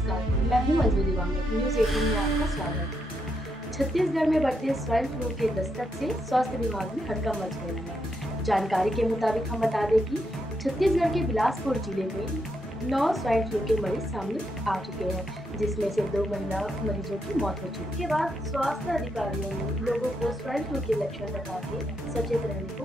नमस्कार मैं हूँ अंजलि दिवांगे न्यूज़ एटीन में आपका स्वागत छत्तीसगढ़ में बढ़ते स्वाइन फ्लू के दस्तक से स्वास्थ्य विभाग में हड़कंप मच गया है। जानकारी के मुताबिक हम बता दें कि छत्तीसगढ़ के बिलासपुर ज़िले में नौ स्वाइन फ्लू के मरीज़ सामने आ चुके हैं, जिसमें से दो महिला मरीजों की मौत हो चुकी के बाद स्वास्थ्य अधिकारियों ने लोगों को स्वाइन फ्लू के लक्षण बता के सचेत रहने को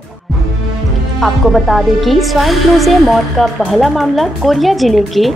कहा आपको बता दें कि स्वाइन फ्लू से मौत का पहला मामला कोरिया ज़िले के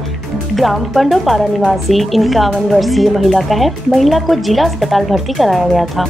ग्राम पंडोपारा निवासी इक्यावन वर्षीय महिला का है। महिला को जिला अस्पताल भर्ती कराया गया था।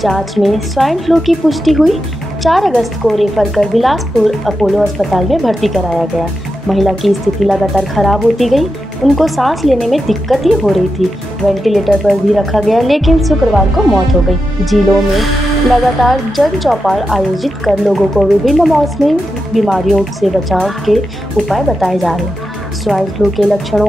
जाँच में स्वाइन फ्लू की पुष्टि हुई। 4 अगस्त को रेफर कर बिलासपुर अपोलो अस्पताल में भर्ती कराया गया। महिला की स्थिति लगातार खराब होती गई। उनको सांस लेने में दिक्कत ही हो रही थी। वेंटिलेटर पर भी रखा गया, लेकिन शुक्रवार को मौत हो गई। जिलों में लगातार जन चौपाल आयोजित कर लोगों को विभिन्न मौसमी बीमारियों से बचाव के उपाय बताए जा रहे हैं। स्वाइन फ्लू के लक्षणों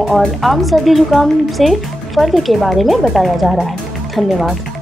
और आम सर्दी जुकाम से फ़र्क के बारे में बताया जा रहा है। धन्यवाद।